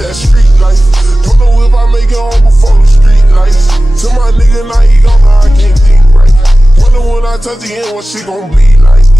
that street life. Don't know if I make it home before the streetlights. To my nigga, now he gone, I can't think right. Wonder when I touch the end, what she gon' be like.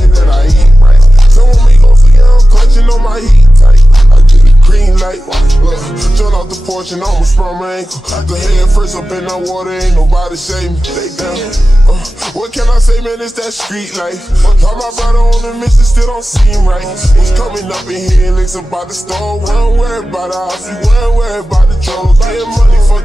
To sure that I eat right. Some of me go for I'm clutching on my heat tight. I get a green light. Look, jump off the porch and almost sprained my ankle. The head first up in the water, ain't nobody save me. They down. Uh, what can I say, man? It's that street life. Got my brother on the mission, still don't seem right. Was coming up in here, links about the store. Wasn't worried about the house, you wasn't worried about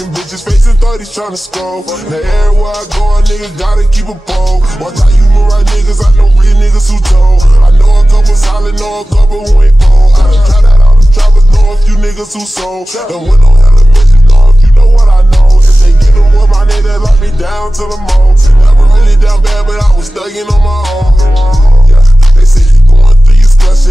fucking bitches, facing 30s trying to score. Now everywhere I go, a nigga gotta keep a pole. Watch how you right niggas, I know real niggas who told. I know a couple solid, know a couple who ain't cold. I done tried out all the droppers, know a few niggas who sold. And went on hella mission, know if you know what I know. If they get them with my they lock me down to the most. Never really down bad, but I was thugging on my own.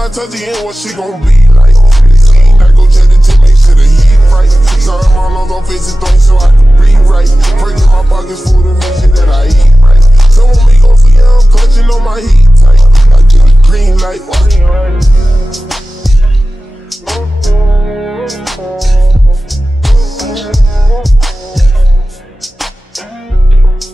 I touch the end, what shit gon' be